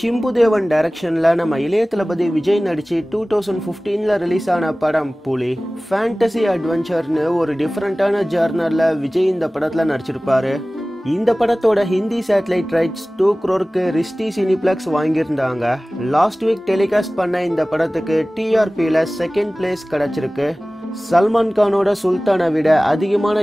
சிம்புதேவன் டைரக்ஷனில் நம்ம இளைய தளபதி விஜய் நடிச்சு டூ தௌசண்ட் ஃபிஃப்டீனில் ரிலீஸ் ஆன படம் புலி. ஃபேண்டசி அட்வென்ச்சர்னு ஒரு டிஃப்ரெண்ட்டான ஜர்னரில் விஜய் இந்த படத்தில் நடிச்சிருப்பாரு. இந்த படத்தோட ஹிந்தி சேட்டலைட் ரைட்ஸ் டூ குரோருக்கு ரிஸ்டி சினிப்ளெக்ஸ் வாங்கியிருந்தாங்க. லாஸ்ட் வீக் டெலிகாஸ்ட் பண்ண இந்த படத்துக்கு டிஆர்பியில் செகண்ட் பிளேஸ் கிடச்சிருக்கு. சல்மான் கானோட சுல்தானை விட அதிகமான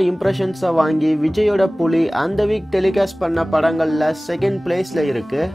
இம்ப்ரெஷன்ஸை வாங்கி விஜயோட புலி அந்த வீக் டெலிகாஸ்ட் பண்ண படங்களில் செகண்ட் பிளேஸில் இருக்குது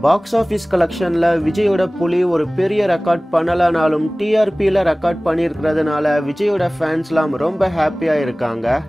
பாக்ஸ் ஆஃபீஸ் கலெக்ஷனில் விஜயோட புலி ஒரு பெரிய ரெக்கார்ட் பண்ணலனாலும் டிஆர்பியில் ரெக்கார்ட் பண்ணியிருக்கிறதுனால விஜயோட ஃபேன்ஸ்லாம் ரொம்ப ஹாப்பியாக இருக்காங்க.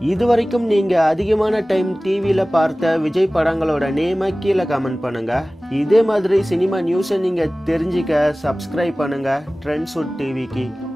இது வரைக்கும் நீங்கள் அதிகமான டைம் டிவியில் பார்த்த விஜய் படங்களோட நேமை கீழே கமெண்ட் பண்ணுங்கள் இதே மாதிரி சினிமா நியூஸை நீங்கள் தெரிஞ்சிக்க சப்ஸ்கிரைப் பண்ணுங்கள் ட்ரெண்ட்ஸுட் டிவிக்கு